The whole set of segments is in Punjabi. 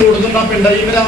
ਤੋੜ ਪਿੰਡ ਆ ਜੀ ਮੇਰਾ।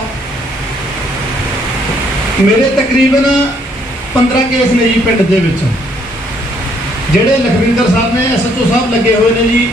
ਮੇਰੇ ਤਕਰੀਬਨ 15 ਕੇਸ ਨੇ ਜੀ ਪਿੰਡ ਦੇ ਵਿੱਚ। ਜਿਹੜੇ ਲਖਵਿੰਦਰ ਸਾਹਿਬ ਨੇ ਐਸਐਚਓ ਸਾਹਿਬ ਲੱਗੇ ਹੋਏ ਨੇ ਜੀ,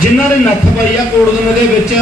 ਜਿਨ੍ਹਾਂ ਨੇ ਨੱਥ ਪਾਈ ਆ ਕੋੜਦਮੇ ਦੇ ਵਿੱਚ।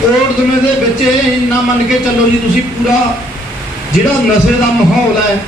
ਕੋੜਦਮੇ ਦੇ ਵਿੱਚ ਇਹ ਇੰਨਾ ਮੰਨ ਕੇ ਚੱਲੋ ਜੀ, ਤੁਸੀਂ ਪੂਰਾ ਜਿਹੜਾ ਨਸ਼ੇ ਦਾ ਮਾਹੌਲ ਹੈ,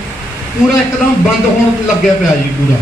ਪੂਰਾ ਇੱਕਦਮ ਬੰਦ ਹੋਣ ਲੱਗਿਆ ਪਿਆ ਜੀ, ਪੂਰਾ।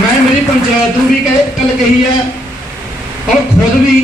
ਮੈਂ ਮੇਰੀ ਪੰਚਾਇਤ ਨੂੰ ਵੀ ਕਹੇ ਕੱਲ ਕਹੀ ਹੈ ਔਰ ਖੁਦ ਵੀ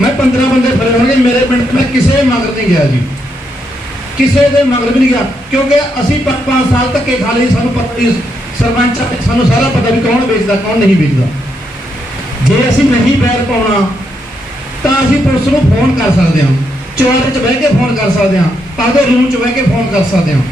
ਮੈਂ 15 ਬੰਦੇ ਫੜੇ ਹੋਣਗੇ, ਮੇਰੇ ਪਿੰਡ 'ਚ ਮੈਂ ਕਿਸੇ ਮਗਰ ਨਹੀਂ ਗਿਆ ਜੀ। ਕਿਸੇ ਦੇ ਮਗਰ ਵੀ ਨਹੀਂ ਗਿਆ, ਕਿਉਂਕਿ ਅਸੀਂ 5 ਸਾਲ ਧੱਕੇ ਖਾ ਲਏ ਸਾਨੂੰ ਪਤਾ ਨਹੀਂ ਸਰਪੰਚ ਸਾਨੂੰ ਸਾਰਾ ਪਤਾ ਵੀ ਕੌਣ ਵੇਚਦਾ, ਕੌਣ ਨਹੀਂ ਵੇਚਦਾ। ਜੇ ਅਸੀਂ ਨਹੀਂ ਬੈਰ ਪਾਉਣਾ, ਤਾਂ ਅਸੀਂ ਪੁਲਿਸ ਨੂੰ ਫੋਨ ਕਰ ਸਕਦੇ ਹਾਂ। ਚੌੜੇ 'ਚ ਬਹਿ ਕੇ ਫੋਨ ਕਰ ਸਕਦੇ ਹਾਂ, ਆਪਦੇ ਰੂਮ 'ਚ ਬਹਿ ਕੇ ਫੋਨ ਕਰ ਸਕਦੇ ਹਾਂ।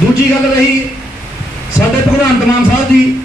ਦੂਜੀ ਗੱਲ ਰਹੀ, ਸਾਡੇ ਭਗਵੰਤ ਮਾਨ ਸਾਹਿਬ ਜੀ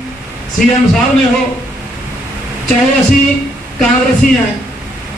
ਸੀਐਮ ਸਾਹਿਬ ਨੇ ਉਹ, ਚਾਹੇ ਅਸੀਂ ਕਾਂਗਰਸੀ ਆ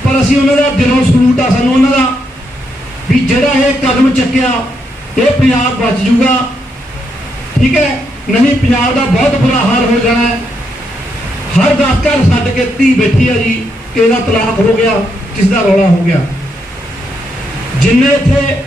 ਪਰ ਅਸੀਂ ਉਹਨਾਂ ਦਾ ਦਿਲੋਂ ਸਲੂਟ ਆ, ਸਾਨੂੰ ਉਹਨਾਂ ਦਾ ਵੀ ਜਿਹੜਾ ਇਹ ਕਦਮ ਚੱਕਿਆ, ਇਹ ਪੰਜਾਬ ਬਚ ਜੂਗਾ। ਠੀਕ ਹੈ? ਨਹੀਂ, ਪੰਜਾਬ ਦਾ ਬਹੁਤ ਬੁਰਾ ਹਾਲ ਹੋ ਜਾਣਾ ਹੈ। ਹਰ ਦਸ ਘਰ ਛੱਡ ਕੇ ਧੀ ਬੈਠੀ ਆ ਜੀ, ਕਿ ਦਾ ਤਲਾਕ ਹੋ ਗਿਆ, ਕਿਸ ਦਾ ਰੌਲਾ ਹੋ ਗਿਆ। ਜਿੰਨੇ ਇੱਥੇ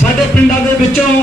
ਸਾਡੇ ਪਿੰਡਾਂ ਦੇ ਵਿੱਚੋਂ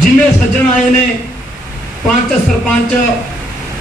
ਜਿੰਨੇ ਸੱਜਣ ਆਏ ਨੇ ਪੰਚ ਸਰਪੰਚ,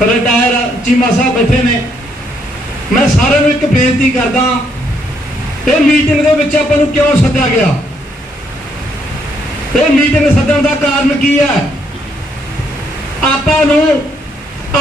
ਰਿਟਾਇਰ ਚੀਮਾ ਸਾਹਿਬ ਬੈਠੇ ਨੇ ਮੈਂ ਸਾਰਿਆਂ ਨੂੰ ਇੱਕ ਬੇਨਤੀ ਕਰਦਾ ਇਹ ਮੀਟਿੰਗ ਦੇ ਵਿੱਚ ਆਪਾਂ ਨੂੰ ਕਿਉਂ ਸੱਦਿਆ ਗਿਆ? ਇਹ ਮੀਟਿੰਗ ਸੱਦਣ ਦਾ ਕਾਰਨ ਕੀ ਹੈ? ਆਪਾਂ ਨੂੰ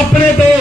ਆਪਣੇ ਤੇ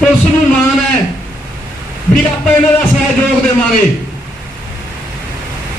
ਪੁਲਿਸ ਨੂੰ ਮਾਣ ਹੈ ਵੀ ਆਪਾਂ ਇਹਨਾਂ ਦਾ ਸਹਿਯੋਗ ਦੇਵਾਂਗੇ।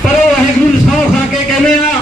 ਪਰ ਉਹ ਵਾਹਿਗੁਰੂ ਦੀ ਸਹੁੰ ਖਾ ਕੇ ਕਹਿੰਦੇ ਆ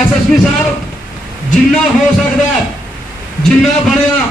ਐਸਐਸਪੀ ਸਾਹਿਬ, ਜਿੰਨਾ ਹੋ ਸਕਦਾ ਜਿੰਨਾ ਬਣਿਆ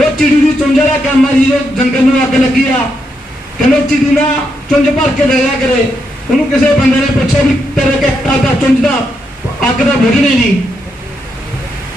ਉਹ ਚਿੜੀ ਦੀ ਚੁੰਝ ਦਾ ਕੰਮ ਆ ਜੀ ਜੋ ਜੰਗਲ ਨੂੰ ਅੱਗ ਲੱਗੀ ਆ। ਕਹਿੰਦੇ ਚਿੜੀ ਨਾ ਚੁੰਝ ਭਰ ਕੇ ਲੈ ਜਾ ਕਰੇ। ਉਹਨੂੰ ਕਿਸੇ ਬੰਦੇ ਨੇ ਪੁੱਛਿਆ ਵੀ ਤੇਰੇ ਕਿਹੜਾ ਦਾ ਚੁੰਝ ਦਾ ਅੱਗ ਦਾ ਬੁਝਣੀ ਨਹੀਂ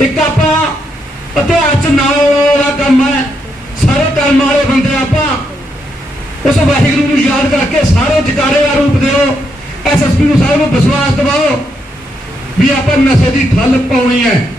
ਇੱਕ ਆਪਾਂ ਇਤਿਹਾਸ ਚ ਨਾਮ ਵਾਲਾ ਕੰਮ ਹੈ ਸਾਰੇ ਕੰਮ ਵਾਲੇ ਬੰਦੇ ਆਪਾਂ। ਉਸ ਵਾਹਿਗੁਰੂ ਨੂੰ ਯਾਦ ਕਰਕੇ ਸਾਰੇ ਜਕਾਰੇ ਦਾ ਰੂਪ ਦਿਓ। ਐਸਐਸਪੀ ਨੂੰ ਸਾਹਿਬ ਨੂੰ ਵਿਸ਼ਵਾਸ ਦਿਵਾਓ ਵੀ ਆਪਾਂ ਨਸ਼ੇ ਦੀ ਠੱਲ ਪਾਉਣੀ ਹੈ।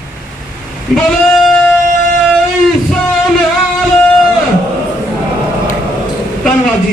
ਬੋਲੇ! ਧੰਨਵਾਦ ਜੀ।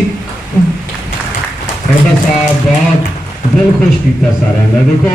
ਇਹਦਾ ਸਾਹਿਬ ਬਹੁਤ ਦਿਲ ਖੁਸ਼ ਕੀਤਾ ਸਾਰਿਆਂ ਦਾ। ਦੇਖੋ,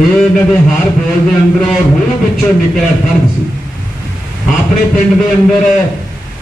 ਇਹ ਇਹਨਾਂ ਦੇ ਹਰ ਬੋਲ ਦੇ ਅੰਦਰੋਂ ਰੂਹ ਵਿੱਚੋਂ ਨਿਕਲਿਆ ਦਰਦ ਸੀ। ਆਪਣੇ ਪਿੰਡ ਦੇ ਅੰਦਰ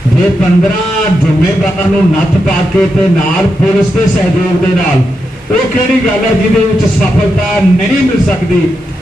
ਜੇ 15 ਜ਼ਿੰਮੇਵਾਰਾਂ ਨੂੰ ਨੱਥ ਪਾ ਕੇ ਤੇ ਨਾਲ ਪੁਲਿਸ ਦੇ ਸਹਿਯੋਗ ਦੇ ਨਾਲ ਉਹ ਕਿਹੜੀ ਗੱਲ ਹੈ ਜਿਹਦੇ ਵਿੱਚ ਸਫਲਤਾ ਨਹੀਂ ਮਿਲ ਸਕਦੀ,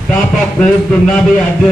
ਤਾਂ ਆਪਾਂ ਕੋਟ ਦੁਨਾ ਦੇ ਅੱਜ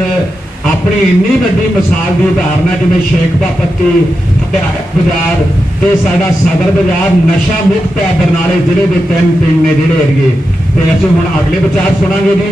ਆਪਣੀ ਇੰਨੀ ਵੱਡੀ ਮਿਸਾਲ ਦੀ ਉਦਾਹਰਨ ਹੈ, ਜਿਵੇਂ ਸ਼ੇਖਪਾ ਪੱਤੀ ਬਾਜ਼ਾਰ ਤੇ ਸਾਡਾ ਸਦਰ ਬਾਜ਼ਾਰ ਨਸ਼ਾ ਮੁਕਤ ਹੈ ਬਰਨਾਲੇ ਜ਼ਿਲ੍ਹੇ ਦੇ ਤਿੰਨ ਪਿੰਡ ਨੇ ਜਿਹੜੇ ਏਰੀਏ ਤੇ ਅਸੀਂ ਹੁਣ ਅਗਲੇ ਵਿਚਾਰ ਸੁਣਾਂਗੇ ਜੀ।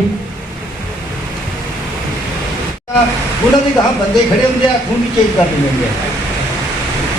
ਉਹਨਾਂ ਦੇ ਗਾਹ ਬੰਦੇ ਖੜੇ ਹੁੰਦੇ ਆ, ਖੂਨ ਦੀ ਚੇਂਜ ਕਰ ਦਿੰਦੇ ਆ।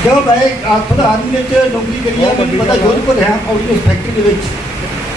ਜਦੋਂ ਮੈਂ ਖੁਦ ਆਰਮੀ ਵਿੱਚ ਨੌਕਰੀ ਕਰੀ ਆ, ਮੈਨੂੰ ਪਤਾ ਜੋਧਪੁਰ ਹੈ ਆਊਟਲੈਟ ਫੈਕਟਰੀ ਦੇ ਵਿੱਚ।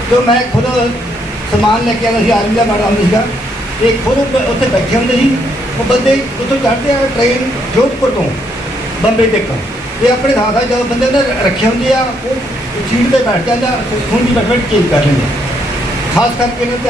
ਜਦੋਂ ਮੈਂ ਖੁਦ ਸਮਾਨ ਲੈ ਕੇ ਆਉਂਦਾ ਸੀ, ਆਰਮੀ ਦਾ ਮਾੜਾ ਹੁੰਦਾ ਸੀਗਾ। ਤੇ ਖੁਦ ਉੱਥੇ ਬੈਠੇ ਹੁੰਦੇ ਸੀ। ਉਹ ਬੰਦੇ ਉੱਥੋਂ ਚੜ੍ਹਦੇ ਆ ਟ੍ਰੇਨ ਜੋਧਪੁਰ ਤੋਂ। ਬੰਬੇ ਤੱਕ। ਤੇ ਆਪਣੇ ਥਾਂ ਥਾਂ ਜਦੋਂ ਬੰਦੇ ਨੇ ਰੱਖੇ ਹੁੰਦੇ ਆ, ਉਹ ਸੀਟ ਤੇ ਬੈਠ ਜਾਂਦਾ, ਹੁਣ ਦੀ ਬਟਵਟ ਚੇਂਜ ਕਰ ਲੈਂਦੇ ਆ। ਖਾਸ ਕਰਕੇ ਇਹਨਾਂ ਦੇ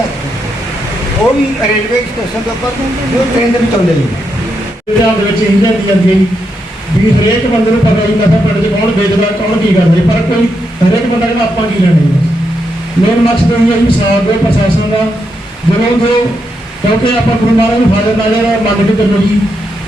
ਉਹ ਵੀ ਰੇਲਵੇ ਸਟੇਸ਼ਨ ਦੇ ਉੱਪਰ ਜੋ ਟ੍ਰੇਨ ਦੇ ਵਿੱਚ ਆਉਂਦੇ ਨੇ। ਧਿਆਨ ਦੇ ਵਿੱਚ ਇਹ ਜਾਂਦੀ ਜਾਂਦੀ ਵੀ ਹਰੇਕ ਬੰਦੇ ਨੂੰ ਪਤਾ ਹੀ ਨਸ਼ਾ ਪਿੰਡ 'ਚ ਕੌਣ ਵੇਚਦਾ, ਕੌਣ ਕੀ ਕਰਦਾ ਪਰ ਕੋਈ ਹਰੇਕ ਬੰਦਾ ਕਹਿੰਦਾ ਆਪਾਂ ਕੀ ਲੈਣੀ ਹੈ ਮੇਨ ਮਕਸਦ ਇਹ ਹੈ ਵੀ ਸਾਥ ਦੇ ਪ੍ਰਸ਼ਾਸਨ ਦਾ, ਜਦੋਂ ਜੋ ਕਿਉਂਕਿ ਆਪਾਂ ਗੁਰੂ ਮਹਾਰਾਜ ਨੂੰ ਹਾਜ਼ਰ ਨਾਜ਼ਰ ਮੰਨ ਕੇ ਚੱਲੋ ਜੀ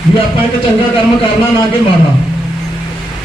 ਵੀ ਆਪਾਂ ਇੱਕ ਚੰਗਾ ਕੰਮ ਕਰਨਾ, ਨਾ ਕਿ ਮਾਰਨਾ।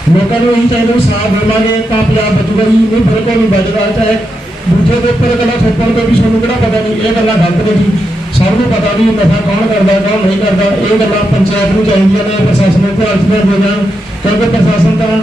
ਲੋਕਾਂ ਨੂੰ ਇਹੀ ਚਾਹੀਦਾ ਵੀ ਸਾਥ ਦੇਵਾਂਗੇ, ਤਾਂ ਪੰਜਾਬ ਬਚੂਗਾ ਜੀ। ਨਹੀਂ ਬਿਲਕੁਲ ਨਹੀਂ ਬਚਦਾ ਚਾਹੇ ਦੂਜੇ ਦੇ ਉੱਪਰ ਗੱਲਾਂ ਥੋਪਣ ਤੋਂ ਵੀ ਸਾਨੂੰ ਕਿਹੜਾ ਪਤਾ ਨਹੀਂ ਇਹ ਗੱਲਾਂ ਗਲਤ ਨੇ ਜੀ। ਸਭ ਨੂੰ ਪਤਾ ਵੀ ਨਸ਼ਾ ਕੌਣ ਕਰਦਾ, ਕੌਣ ਨਹੀਂ ਕਰਦਾ। ਇਹ ਗੱਲਾਂ ਪੰਚਾਇਤ ਨੂੰ ਚਾਹੀਦੀਆਂ ਨੇ, ਪ੍ਰਸ਼ਾਸਨ ਨੂੰ ਧਿਆਨ ਚ ਲਿਆਉਂਦੇ ਜਾਣ ਕਿਉਂਕਿ ਪ੍ਰਸ਼ਾਸਨ ਤਾਂ,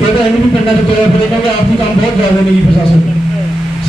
ਇਹ ਤਾਂ ਇਹਨੂੰ ਵੀ ਪਿੰਡਾਂ ਚ ਤੁਰਿਆ ਫਿਰੇ ਕਿਉਂਕਿ ਆਪ ਦੀ ਕੰਮ ਬਹੁਤ ਜ਼ਿਆਦਾ ਨੇ ਜੀ ਪ੍ਰਸ਼ਾਸਨ।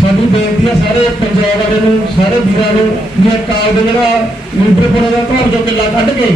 ਸਾਡੀ ਬੇਨਤੀ ਹੈ ਸਾਰੇ ਪੰਜਾਬ ਵਾਲੇ ਨੂੰ, ਸਾਰੇ ਵੀਰਾਂ ਨੂੰ ਜੇ ਕਾਲ ਦੇ ਜਿਹੜਾ ਲੀਡਰਪੁਰ ਦਾ ਘਰ ਚੋਂ ਕਿੱਲਾ ਕੱਢ ਕੇ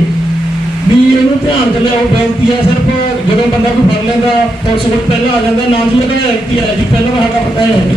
ਵੀ ਇਹਨੂੰ ਧਿਆਨ ਚ ਲਿਆਓ, ਬੇਨਤੀ ਹੈ ਸਿਰਫ ਜਦੋਂ ਬੰਦਾ ਕੋਈ ਫੜ ਲੈਂਦਾ, ਪੁਲਿਸ ਕੋਲ ਪਹਿਲਾਂ ਆ ਜਾਂਦਾ, ਨਾਮ ਜੀ ਲਗਾਇਆ ਐਕਟੀ ਹੈ ਜੀ, ਪਹਿਲਾਂ ਸਾਡਾ ਪਤਾ ਹੈ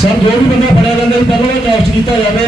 ਸਰ, ਜੋ ਵੀ ਬੰਦਾ ਫੜਿਆ ਜਾਂਦਾ ਪਹਿਲਾਂ ਉਹ ਟੈਸਟ ਕੀਤਾ ਜਾਵੇ।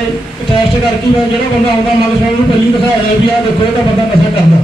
ਟੈਸਟ ਕਰਕੇ ਜਿਹੜਾ ਬੰਦਾ ਆਉਂਦਾ ਮਗਰ ਸਾਨੂੰ ਪਹਿਲੀ ਦਿਖਾਇਆ ਜਾਏ ਵੀ ਆਹ ਦੇਖੋ, ਇਹ ਤਾਂ ਬੰਦਾ ਨਸ਼ਾ ਕਰਦਾ।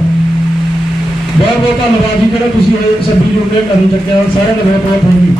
ਬਹੁਤ ਬਹੁਤ ਧੰਨਵਾਦ ਜੀ, ਜਿਹੜਾ ਤੁਸੀਂ ਇਹ ਸੱਬੀ ਨੂੰ ਨੇ ਕਰਨ ਚੱਕਿਆ, ਸਾਰਿਆਂ ਦਾ ਬਹੁਤ ਬਹੁਤ ਥੈਂਕ ਯੂ।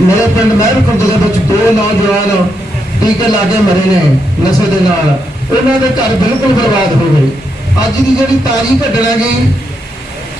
ਮੇਰੇ ਪਿੰਡ ਮਹਿਰਖੁਰਦ ਦੇ ਵਿੱਚ ਦੋ ਨੌਜਵਾਨ ਟੀਕੇ ਲਾ ਕੇ ਮਰੇ ਨੇ ਨਸ਼ੇ ਦੇ ਨਾਲ। ਉਹਨਾਂ ਦੇ ਘਰ ਬਿਲਕੁਲ ਬਰਬਾਦ ਹੋ ਗਏ। ਅੱਜ ਦੀ ਜਿਹੜੀ ਤਾਜੀ ਕੱਢਣਾਗੀ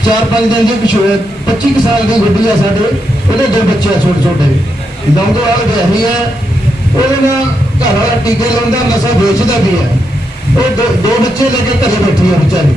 ਚਾਰ ਪੰਜ ਦਿਨ ਦੀ ਪਿਛੋੜ 25 ਕੁ ਸਾਲ ਦੀ ਗੁੱਡੀ ਆ ਸਾਡੇ, ਉਹਦੇ ਦੋ ਬੱਚੇ ਆ ਛੋਟੇ ਛੋਟੇ। ਲੌਂਗੋਵਾਲ ਵਿਆਹੀ ਹੈ ਉਹਦੇ ਨਾਲ ਘਰ ਵਾਲਾ ਟੀਕੇ ਲਾਉਂਦਾ, ਨਸ਼ਾ ਵੇਚਦਾ ਵੀ ਹੈ ਉਹ ਦੋ ਦੋ ਬੱਚੇ ਲੈ ਕੇ ਘਰੇ ਬੈਠੀ ਆ ਵਿਚਾਰੀ।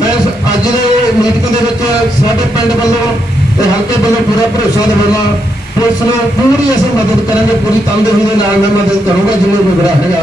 ਮੈਂ ਅੱਜ ਦੇ ਮੀਟਿੰਗ ਦੇ ਵਿੱਚ ਸਾਡੇ ਪਿੰਡ ਵੱਲੋਂ ਤੇ ਹਲਕੇ ਵੱਲੋਂ ਪੂਰਾ ਭਰੋਸਾ ਦਿਵਾਉਣਾ। ਪੁਲਿਸ ਨੂੰ ਪੂਰੀ ਅਸੀਂ ਮਦਦ ਕਰਾਂਗੇ, ਪੂਰੀ ਤੰਦੇਹੀ ਦੇ ਨਾਲ ਮੈਂ ਮਦਦ ਕਰੂੰਗਾ ਜਿਵੇਂ ਵੀ ਮੇਰਾ ਹੈਗਾ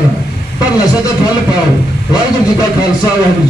ਪਰ ਨਸ਼ੇ ਤੇ ਠੱਲ ਪਾਓ। ਵਾਹਿਗੁਰੂ ਜੀ ਕਾ ਖਾਲਸਾ, ਵਾਹਿਗੁਰੂ ਜੀ